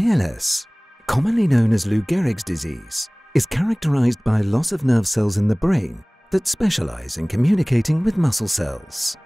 ALS, commonly known as Lou Gehrig's disease, is characterized by loss of nerve cells in the brain that specialize in communicating with muscle cells.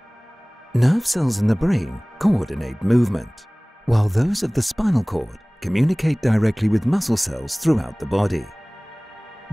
Nerve cells in the brain coordinate movement, while those of the spinal cord communicate directly with muscle cells throughout the body.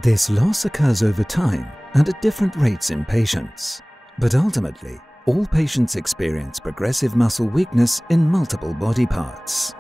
This loss occurs over time and at different rates in patients, but ultimately, all patients experience progressive muscle weakness in multiple body parts.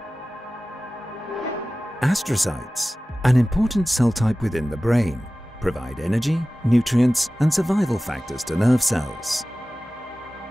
Astrocytes, an important cell type within the brain, provide energy, nutrients and survival factors to nerve cells.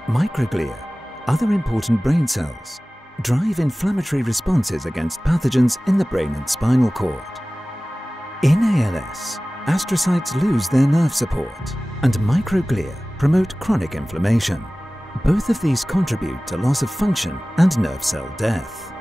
Microglia, other important brain cells, drive inflammatory responses against pathogens in the brain and spinal cord. In ALS, astrocytes lose their nerve support and microglia promote chronic inflammation. Both of these contribute to loss of function and nerve cell death.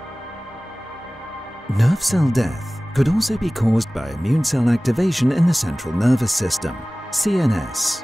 Nerve cell death could also be caused by immune cell activation in the central nervous system, CNS.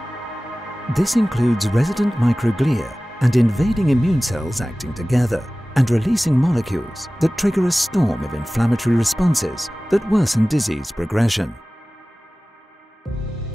This includes resident microglia and invading immune cells acting together and releasing molecules that trigger a storm of inflammatory responses that worsen disease progression.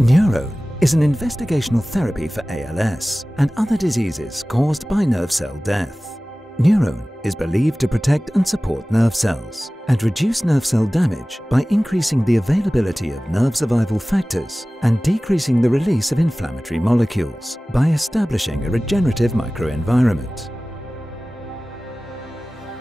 NurOwn is an investigational therapy for ALS and other diseases caused by nerve cell death. NurOwn is believed to protect and support nerve cells and reduce nerve cell damage by increasing the availability of nerve survival factors and decreasing the release of inflammatory molecules by establishing a regenerative microenvironment.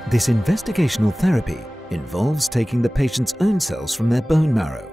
This investigational therapy involves taking the patient's own cells from their bone marrow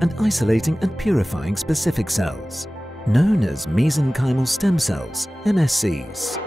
and isolating and purifying specific cells, known as mesenchymal stem cells, MSCs.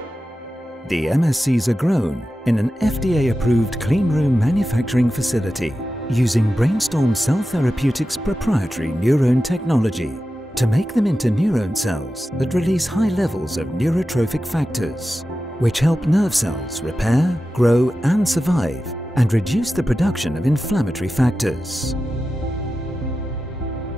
The MSCs are grown in an FDA-approved cleanroom manufacturing facility using Brainstorm Cell Therapeutics proprietary NurOwn technology to make them into NurOwn cells that release high levels of neurotrophic factors, which help nerve cells repair, grow and survive and reduce the production of inflammatory factors.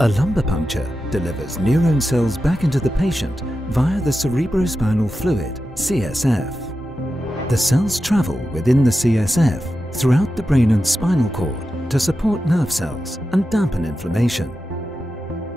A lumbar puncture delivers NurOwn cells back into the patient via the cerebrospinal fluid, CSF. The cells travel within the CSF throughout the brain and spinal cord to support nerve cells and dampen inflammation.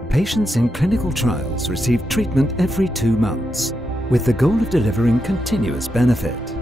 Patients in clinical trials receive treatment every two months with the goal of delivering continuous benefit.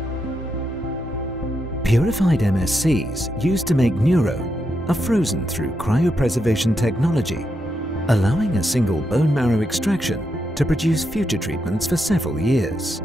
Purified MSCs used to make NurOwn are frozen through cryopreservation technology allowing a single bone marrow extraction to produce future treatments for several years.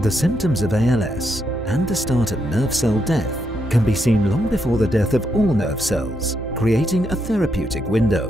The symptoms of ALS and the start of nerve cell death can be seen long before the death of all nerve cells, creating a therapeutic window.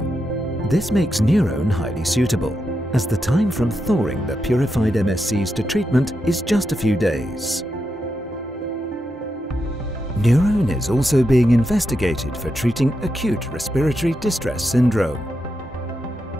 This makes NurOwn highly suitable, as the time from thawing the purified MSCs to treatment is just a few days. NurOwn is also being investigated for treating acute respiratory distress syndrome.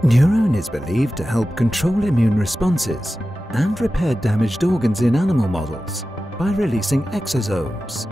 NurOwn is believed to help control immune responses and repair damaged organs in animal models by releasing exosomes,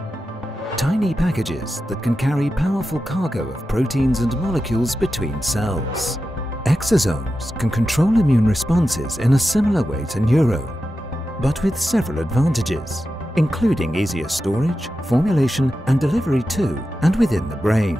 tiny packages that can carry powerful cargo of proteins and molecules between cells. Exosomes can control immune responses in a similar way to NurOwn, but with several advantages including easier storage, formulation and delivery to and within the brain.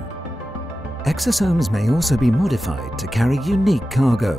Exosomes may also be modified to carry unique cargo.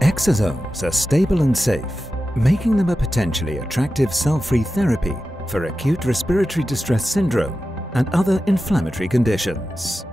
Exosomes are stable and safe, making them a potentially attractive cell-free therapy for acute respiratory distress syndrome and other inflammatory conditions.